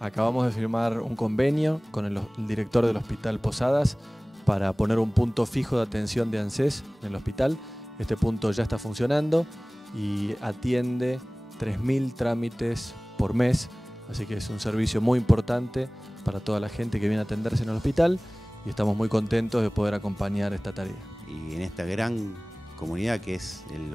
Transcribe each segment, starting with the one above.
Acabamos de firmar un convenio con el, director del Hospital Posadas para poner un punto fijo de atención de ANSES en el hospital. Este punto ya está funcionando y atiende 3.000 trámites por mes, así que es un servicio muy importante para toda la gente que viene a atenderse en el hospital y estamos muy contentos de poder acompañar esta tarea. Y en esta gran comunidad que es el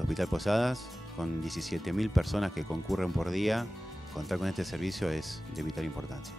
Hospital Posadas, con 17.000 personas que concurren por día, contar con este servicio es de vital importancia.